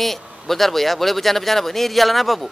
Ini bentar Bu ya, boleh bercanda-bercanda Bu. Ini di jalan apa Bu?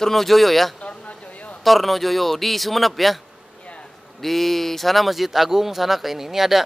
Trunojoyo ya? Tornojoyo. Tornojoyo di Sumeneb ya. Iya. Di sana Masjid Agung sana ke ini. Ini ada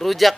rujak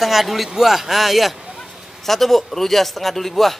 setengah dulit buah. Ah iya. Satu Bu, rujak setengah dulit buah.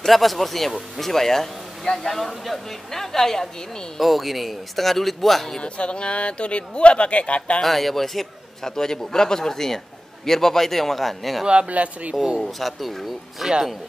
Berapa seporsinya Bu? Misi Pak ya. Ya, Kalau rujak duitnya kayak gini. Oh gini, setengah dulit buah Nah, gitu. Setengah tulit buah pakai kacang. Ah ya boleh sip. Satu aja Bu. Berapa seporsinya? Biar Bapak itu yang makan, ya nggak? Dua belas ribu. Oh, satu. Iya. Hitung Bu.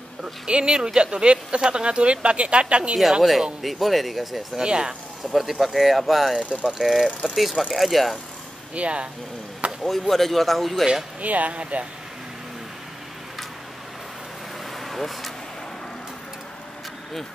Ini rujak tulit setengah tulit pakai kacang ini Iya boleh, langsung. di, boleh dikasih setengah Iya. duit. Seperti pakai apa? Itu pakai petis, pakai aja. Iya. Oh ibu ada jual tahu juga ya? Iya ada. Terus? Hmm.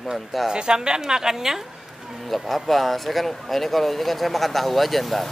Mantap. Si sampean makannya? Hmm, Nggak apa-apa. Saya kan ini kalau ini kan saya makan tahu aja ntar.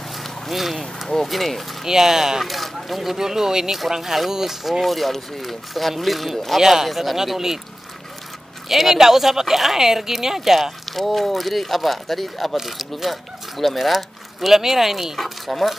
Hmm. Oh gini. Iya. Tunggu dulu ini kurang halus. Oh dihalusin. Setengah dulit Hmm, gitu. Apa Iya, artinya setengah tulit. Ya Setengah ini enggak usah pakai air, gini aja. Oh jadi apa? Tadi apa tuh? Sebelumnya gula merah Gula merah ini sama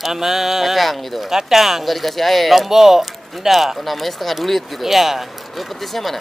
sama kacang gitu. Kacang. Enggak dikasih air. Lombok. Enggak. Oh namanya setengah dulit gitu. Iya. Itu petisnya mana?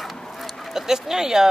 Petisnya ya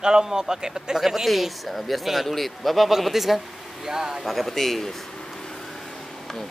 kalau mau pakai petis Pakai petis. Nah, biar setengah Nih. dulit. Bapak pakai petis kan? Iya. Pakai petis. Hmm.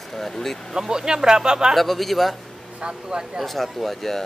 Setengah dulit. Ini. Lomboknya berapa, Pak? Berapa biji, Pak? Satu aja. Oh, satu aja.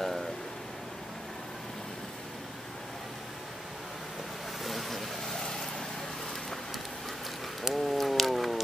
Oh.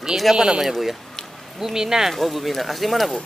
Bu Gini. siapa namanya, Bu ya? Bumina. Oh, Bu Mina. Asli mana, Bu?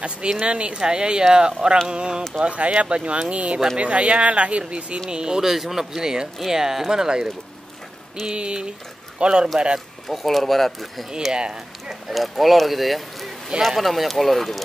Aslinya nih saya ya orang tua saya Banyuwangi, Oh, tapi Banyuwangi. saya lahir di sini. Oh, udah di sini ya? Iya. Di mana lahirnya, Bu? Di Kolor Barat. Oh, kolor barat. Iya. Ada kolor gitu ya. Iya. Kenapa namanya kolor itu, Bu?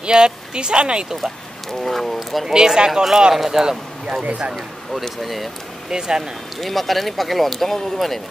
Ya di sana itu, Pak. Oh, bukan kolor. Desa yang- Kolor. yang dalam. Iya, oh, desanya. Oh, desanya ya. Di sana. Ini makanan ini pakai lontong apa gimana ini?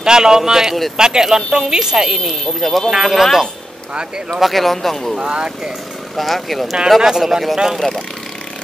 Kalau Oh, mau pakai lontong bisa ini. Oh, bisa Bapak pakai lontong? Pakai lontong. Pakai lontong, Bu. Pakai. Pakai lontong. Nanas, berapa kalau pakai lontong. berapa?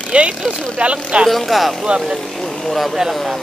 Ya itu sudah lengkap. Udah lengkap. Dua belas Uh, murah Udah banget. lengkap.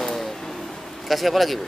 Kasih apa lagi, Bu?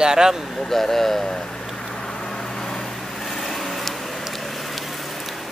Garam. Oh, garam.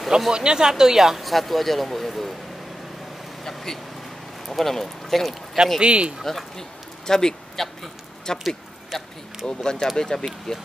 Terus Lomboknya satu ya. satu aja lomboknya, Bu. Capi. Apa namanya? Cengik. Capi. Hah? Cabik. Capi. Capik. Capi. Oh, bukan cabe, cabik ya.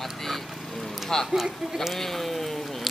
Mati. Hmm. Ha. ha. Hmm.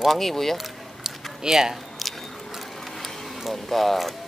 Wangi, Bu ya. Iya. Mantap.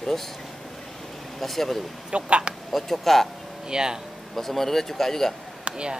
Terus kasih apa tuh? Bu? Cuka. Oh coka. Iya. Bahasa Madura cuka juga. Iya.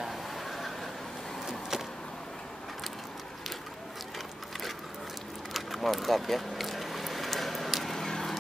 Mantap ya.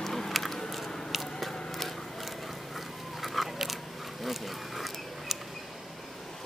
Hmm. Mhm.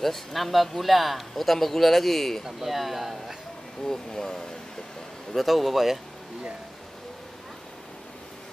Terus? Nambah gula. Oh tambah gula lagi. Tambah Iya. gula. Uh mantap. Udah tahu bapak ya?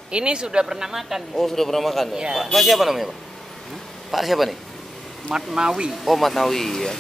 Ini sudah pernah makan. Oh sudah pernah makan ya? Iya. Pak, Pak siapa namanya pak? Pak siapa nih? Matnawi. Oh Matnawi ya.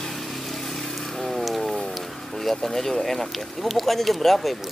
Oh kelihatannya udah enak ya. Ibu bukanya jam berapa ibu?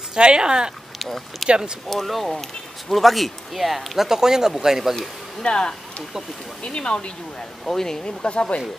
Saya Hah? jam 10. 10 pagi. Iya. Lah tokonya nggak buka ini pagi? Enggak. Tutup itu, Pak. Ini mau dijual. Oh ini, ini buka siapa ini? Bu?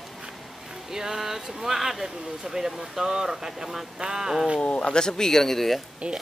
Ya semua ada dulu. Sepeda motor, kacamata. Oh agak sepi kan gitu ya? Iya.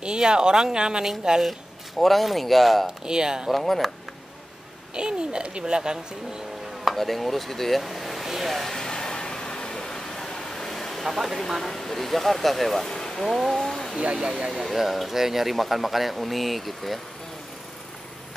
Iya, orangnya meninggal. Orangnya meninggal. Iya. Orang mana? Ini nggak di belakang sini. Nggak ada yang ngurus gitu ya? Iya. Bapak dari mana? Dari Jakarta saya pak. Oh. Iya, iya, iya, iya. Ya, saya nyari makan-makan yang unik gitu ya.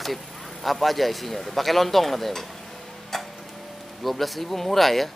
Sip. Apa aja isinya? tuh? Pakai lontong katanya bu. 12.000 murah ya?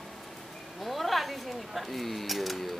Murah di sini, Pak. Iya iya.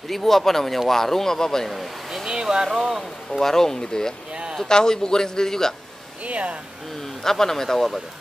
Jadi ibu apa namanya? Warung apa apa nih namanya? Ini warung. Oh warung gitu ya? Ya. Itu tahu ibu goreng sendiri juga? Iya. Hmm, apa namanya tahu apa tuh?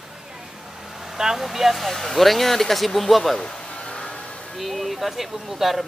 Tahu biasa itu. Gorengnya dikasih bumbu apa bu? Dikasih bumbu garam.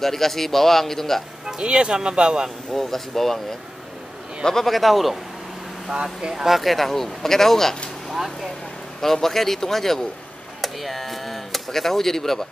Nggak dikasih bawang gitu nggak? Iya sama bawang. Oh kasih bawang ya. Iya. Bapak pakai tahu dong? Pakai. Pakai tahu. Pakai tahu nggak? Pakai. Pak. Kalau pakai dihitung aja bu. Iya. Hmm, Pakai tahu jadi berapa?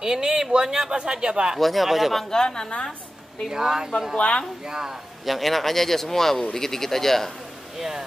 Ini buahnya apa saja, Pak? Buahnya apa Ada aja, Pak? mangga, nanas, timun, Ya, ya. bengkuang. Ya. Yang enak aja aja semua bu, dikit-dikit aja. Iya.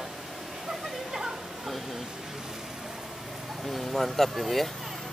Hmm, mantap ya bu ya.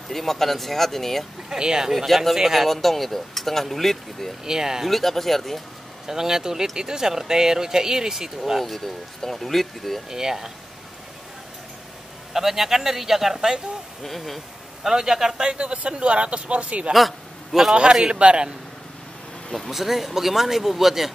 Jadi makanan sehat ini ya. Iya, Rujak tapi pakai sehat. lontong gitu, setengah dulit gitu ya. Iya. Dulit apa sih artinya? Setengah tulit itu seperti rujak iris itu, Oh Pak. gitu, setengah dulit gitu ya. Iya. Kebanyakan dari Jakarta itu, Mhm. Kalau Jakarta itu pesen 200 porsi, Pak. 200 kalau hari porsi? lebaran. Lah, maksudnya bagaimana ibu buatnya?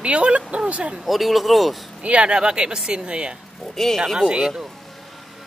Diulek terusan. Oh diulek terus. Iya, ada pakai mesin saya. Oh, ini Nggak ibu ya. itu.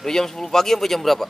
Dari jam 10 pagi sampai jam berapa?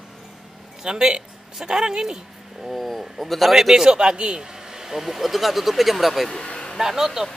Sampai sekarang ini. Oh, oh bentar Sampai besok pagi. Oh, bu- itu nggak tutupnya jam berapa ibu? Nggak nutup.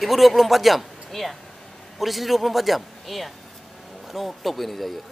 Ibu 24 jam. Iya. Oh di sini 24 jam. Iya. Nutup ini saya.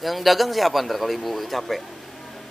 Yang dagang siapa ntar kalau ibu capek?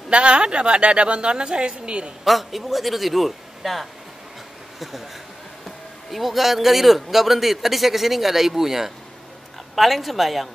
Nggak ada, Pak. Ada bantuan saya sendiri. Hah? Ibu nggak tidur tidur? Nggak. Ibu nggak nggak tidur? Nggak berhenti? Tadi saya ke sini nggak ada ibunya. Paling sembayang.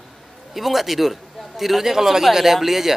Ibu nggak tidur? Tidurnya kalau lagi nggak ada yang beli aja.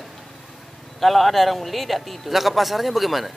Kalau ada orang beli, nggak tidur. Lah ke pasarnya bagaimana?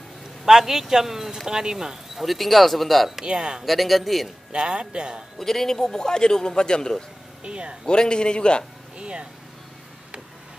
Pagi jam setengah lima. Mau ditinggal sebentar? Iya. Nggak ada yang gantiin? Nggak ada. Oh jadi ini bu buka aja 24 jam terus? Iya. Goreng di sini juga? Iya.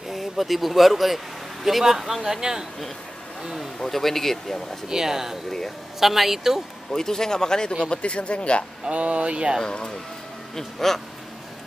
Hebat ibu baru kali. Jadi Coba ibu mangganya. Mm. Hmm. Oh cobain dikit ya makasih bu. Iya. Negeri ya. Sama itu? Oh itu saya nggak makan itu nggak petis kan saya nggak. Oh iya. Oh, Hmm. Ah,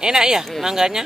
Enak ya Hmm. mangganya?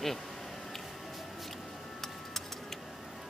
Hmm.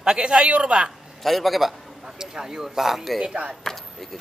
Pakai sayur, Pak. sayur pakai pak? Pakai sayur. Pakai. sedikit aja. Dikit.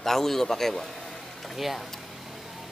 Tahu juga pakai pak. Iya.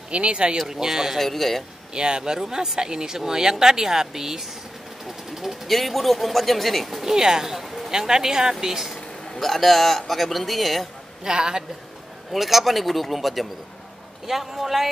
Ini Oh sayurnya. pakai sayur juga ya. Ya, baru masak ini semua. Oh. Yang tadi habis. Oh, ibu, jadi ibu 24 jam sini? Iya, yang tadi habis. Nggak ada pakai berhentinya ya? Nggak ada. Mulai kapan ibu 24 jam itu? Yang mulai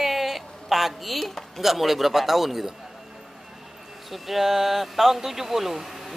pagi Nggak mulai berapa tahun gitu? sudah tahun 70.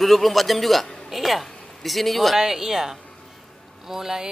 Udah 24 jam juga? Iya. Di sini juga? Mulai iya. Mulai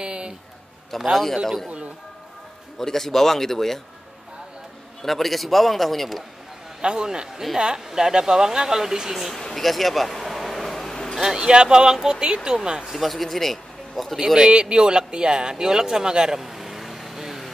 Tambah tahun lagi nggak tahu? 70. Oh dikasih bawang gitu bu ya? Kenapa dikasih bawang tahunya bu? Tahu nak? Enggak, enggak ada bawangnya kalau di sini. Dikasih apa? Eh, ya bawang putih itu, Mas. Dimasukin sini? Waktu Ini digoreng? diulek ya, diulek Oh. sama garam. Hmm,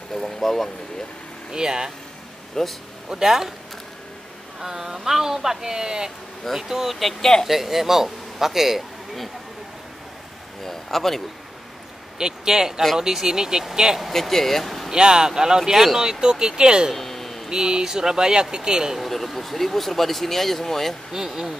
Ada bawang-bawang gitu ya? iya. Terus? Udah. Eh, mau pakai Hah? itu cecek. Eh, mau pakai. Hmm. Ya, apa nih bu? Cecek kalau di sini cecek. Kece ya? Ya, kalau di Kikil. anu itu kikil. Hmm. Di Surabaya kikil. Oh, udah rebus. Jadi ibu serba di sini aja semua ya? Mm-mm.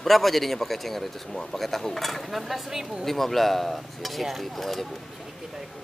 Berapa jadinya pakai cenger itu semua? Pakai tahu? 15.000. 15. Ya, sip, Iya. dihitung aja bu. Sedikit aja. Bu.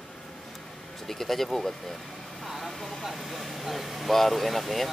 Sedikit aja bu katanya. Baru enak nih ya.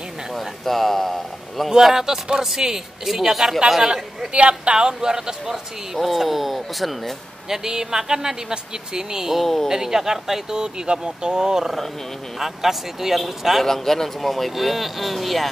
Enak. Mantap. Lengkap. 200 porsi. Di Ibu, Jakarta setiap hari? kalau- tiap tahun 200 porsi. pesen. Oh, pesen ya? Jadi makanlah di masjid sini. Oh. Dari Jakarta itu tiga motor. Mhm. Akas itu yang Udah besar. langganan semua sama ibu ya? Mm-mm, Iya.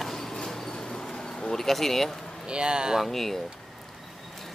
Oh, dikasih nih ya? Iya. Wangi ya?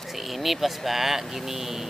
Si ini pas Pak, gini.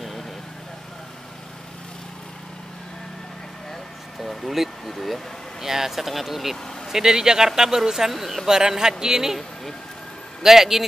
Setengah dulit gitu ya? Ya setengah tulit. Saya dari Jakarta barusan lebaran haji ini. Hmm. Kayak gini